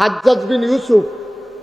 হাজ্জাজ বিন ইউসুফ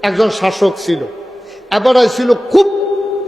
একজন শাসক ছিল। এবারে ছিল খুব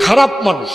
খারাপ মানুষ।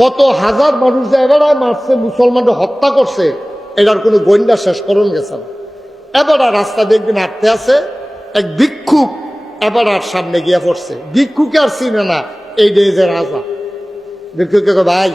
কত হাজার মানুষ যে এবারে মারছে মুসলমানদের হত্যা করছে, এটার কোনো গোয়েন্দা শেষ করণ গেছে না। এবারে রাস্তা দেখবেন হাঁটতে আছে, এক ভিক্ষুক এবার আর সামনে গিয়ে পড়ছে। ভিক্ষুকে আর চিনে না, এই যে যে রাজা। ভিক্ষুকে ভাই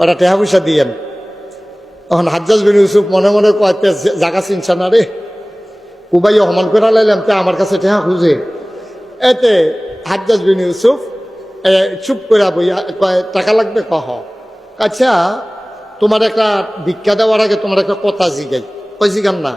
ওরা টেহা পয়সা দিয়েন তখন হাজ্জাজ বিন ইউসুফ মনে মনে কয়েকটা জায়গা চিনছে না রে। কুবাই অপমান করে লাইলাম, তে আমার কাছে টেহা খুঁজে। এতে হাজ্জাজ বিন ইউসুফ চুপ করে বইয়া টাকা লাগবে কহ? আচ্ছা তোমার একটা ভিক্ষা দেওয়ার আগে তোমার একটা কথা জিগাই। কই জিগান না?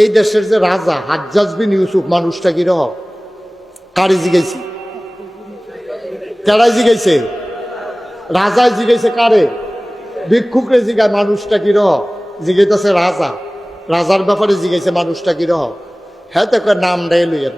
এই দেশের যে রাজা হাজ্জাজ বিন ইউসুফ, মানুষটা কি রহ? কারে জিগাইছি? কেডাই জিগাইছে? রাজায় জিগাইছে কারে? ভিক্ষুকরে জিগায় মানুষটা কি রহ? জিগাইতেছে রাজা। রাজার ব্যাপারে জিগাইছে মানুষটা কি রহ হ্যাঁ তো নাম রে লইয়েন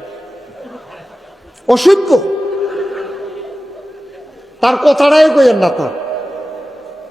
অসভ্য। তার কথাটাই কইেন না তার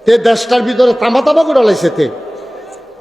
তে দেশটার ভিতরে তামা তামা করে লাইছে তে।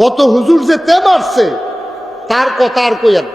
কত হুজুর যে তে মারছে, তার কথা আর কইেন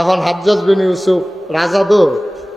এখন হাফজাজ বিন ইউসুফ রাজা দো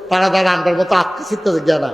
তারা তারা আন্ডার মতো আটকে শিখতে জ্ঞানা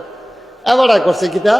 এবার করছে কিটা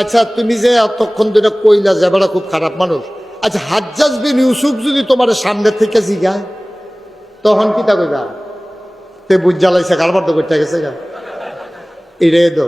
আচ্ছা তুমি যে এতক্ষণ ধরে কইলা যে খুব খারাপ মানুষ আচ্ছা হাজ্জাজ বিন ইউসুফ যদি তোমার সামনে থেকে জিগায়, তখন কিতা কইবা? তে বুঝ জ্বালাইছে কারবার তো করতে গেছে গা। এরে দো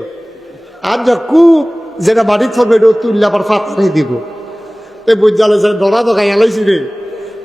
আর যা খুব যেটা বাড়ি থাকবে এটা তুললে আবার ফাতরাই দিব। তে বুঝ জ্বালাইছে ডরা তো গাই আলাইছি রে।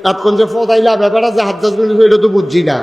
এতক্ষণ যে ফদাইলা ব্যাপারটা যে হাজ্জাজ বিন ইউসুফ, এটা তো বুঝছি না।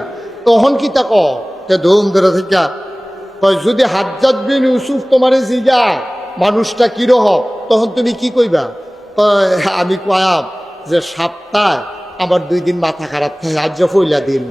তখন ক তে ধুম ধরে থেকে। কয়, যদি হাজ্জাজ বিন ইউসুফ তোমারে জিগায়, মানুষটা কিরহ তখন তুমি কি কইবা? কয়, আমি কয়াম যে সপ্তাহে আমার দুই দিন মাথা খারাপ থাকে আজ ফইলা দিন।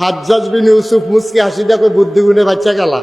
হাজ্জাজ বিন ইউসুফ মুসকি হাসি দেখো বুদ্ধি গুণে বাচ্চা গেলা।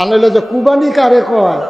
আনলে যে কুবানি কারে কয়?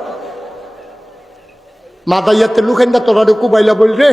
মাদাইয়াতে লুকেন না তোরা কুবাইলা বল রে